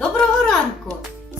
Доброго ранку!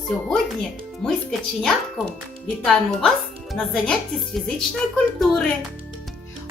Сьогодні ми з каченятком вітаємо вас на занятті з фізичної культури.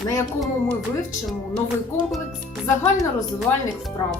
на якому ми вивчимо новий комплекс загальнорозвивальних вправ.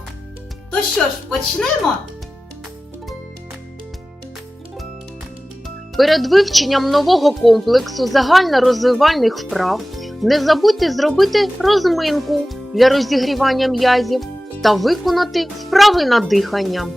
То що ж, почнемо? Перед вивченням нового комплексу загальнорозвивальних вправ не забудьте зробити розминку для розігрівання м'язів та виконати вправи на дихання.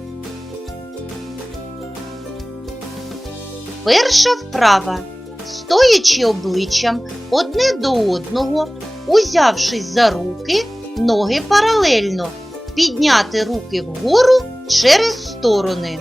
Перша вправа. Стоячи обличчям одне до одного, узявшись за руки, ноги паралельно, підняти руки вгору через сторони.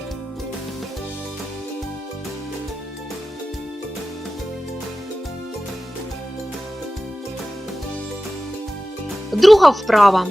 Друга вправа.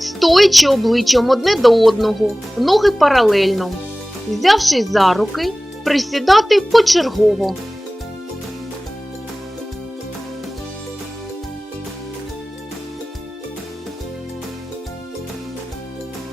Стоячи обличчям одне до одного, ноги паралельно. Взявшись за руки, присідати почергово.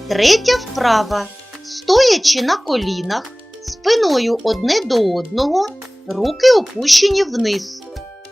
Третя вправа. Стоячи на колінах, спиною одне до одного, руки опущені вниз.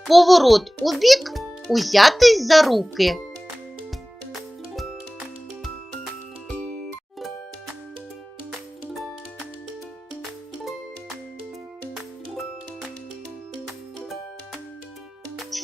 Поворот у бік, узятись за руки.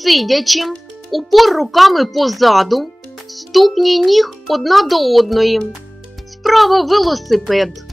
Сидячи, упор руками позаду, ступні ніг одна до одної. Справа велосипед.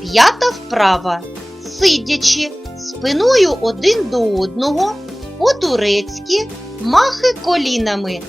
П'ята вправа. Сидячи, спиною один до одного, по-турецьки, махи колінами,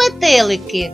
метелики.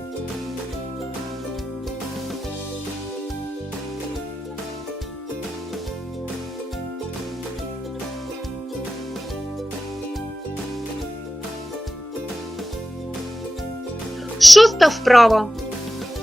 Шоста вправа.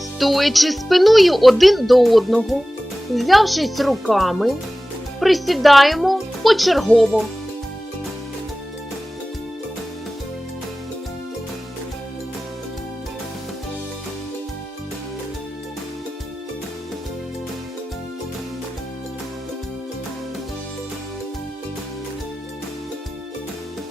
Стоячи спиною один до одного, взявшись руками, присідаємо почергово.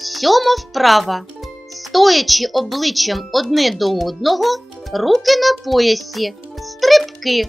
Сьома вправа. Стоячи обличчям одне до одного, руки на поясі, стрибки.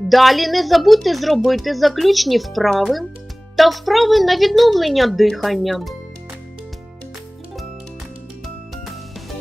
Далі не забудьте зробити заключні вправи та вправи на відновлення дихання.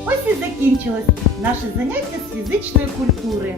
Ось і закінчилось наше заняття з фізичної культури.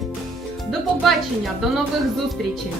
До побачення, до нових зустрічей!